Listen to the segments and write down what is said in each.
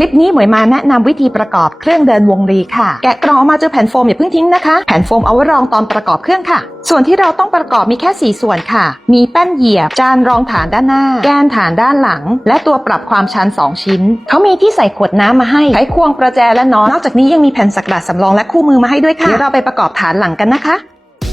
ลิปนี้หมวยมาแนะนำวิธีประกอบเครื่องเดินวงรีค่ะ แกะกล่องออกมาเจอแผ่นโฟมอย่าเพิ่งทิ้งนะคะ แผ่นโฟมเอาไว้รองตอนประกอบเครื่องค่ะ ส่วนที่เราต้องประกอบมีแค่ 4 ส่วนค่ะ มีแป้นเหยียบ จานรองฐานด้านหน้า แกนฐานด้านหลัง และตัวปรับความชัน 2 ชิ้น เขามีที่ใส่ขวดน้ำมาให้ไขควงประแจและน็อต นอกจากนี้ยังมีแผ่นสักดาษสำรองและคู่มือมาให้ด้วยค่ะ เดี๋ยวเราไปประกอบฐานหลังกันนะคะ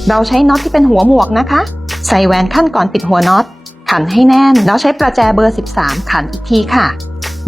เราใช้น็อตที่เป็นหัวหมวกนะคะ ใส่แหวนขั้นก่อนปิดหัวน็อต ขันให้แน่น แล้วใช้ประแจเบอร์ 13 ขันอีกทีค่ะ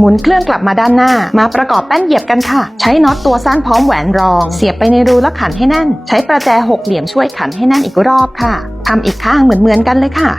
หมุนเครื่องกลับมาด้านหน้า มาประกอบแป้นเหยียบกันค่ะ ใช้น็อตตัวสั้นพร้อมแหวนรอง เสียบไปในรูแล้วขันให้แน่น ใช้ประแจหกเหลี่ยมช่วยขันให้แน่นอีกรอบค่ะทำอีกข้างเหมือนๆกันเลยค่ะ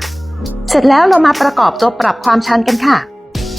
เสร็จแล้วเรามาประกอบตัวปรับความชันกันค่ะ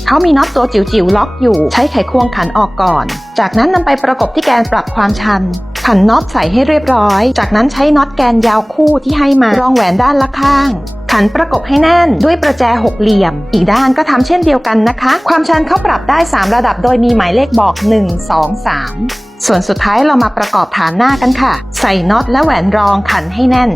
เขามีน็อตตัวจิ๋วๆล็อกอยู่ ใช้ไขควงขันออกก่อน จากนั้นนำไปประกบที่แกนปรับความชัน ขันน็อตใส่ให้เรียบร้อย จากนั้นใช้น็อตแกนยาวคู่ที่ให้มารองแหวนด้านละข้าง ขันประกบให้แน่นด้วยประแจหกเหลี่ยม อีกด้านก็ทำเช่นเดียวกันนะคะ ความชันเขาปรับได้ 3 ระดับโดยมีหมายเลขบอก 1 2 3 ส่วนสุดท้ายเรามาประกอบฐานหน้ากันค่ะ ใส่น็อตและแหวนรองขันให้แน่น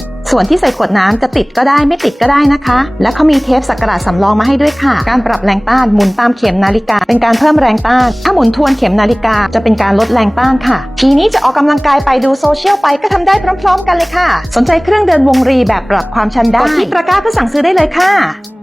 ส่วนที่ใส่ขวดน้ำจะติดก็ได้ไม่ติดก็ได้นะคะ และเขามีเทปสักกระดสำรองมาให้ด้วยค่ะ การปรับแรงต้านหมุนตามเข็มนาฬิกา เป็นการเพิ่มแรงต้าน ถ้าหมุนทวนเข็มนาฬิกาจะเป็นการลดแรงต้านค่ะ ทีนี้จะออกกำลังกายไปดูโซเชียลไปก็ทำได้พร้อม ๆ กันเลยค่ะ สนใจเครื่องเดินวงรีแบบปรับความชันได้กดที่ตะกร้าเพื่อสั่งซื้อได้เลยค่ะ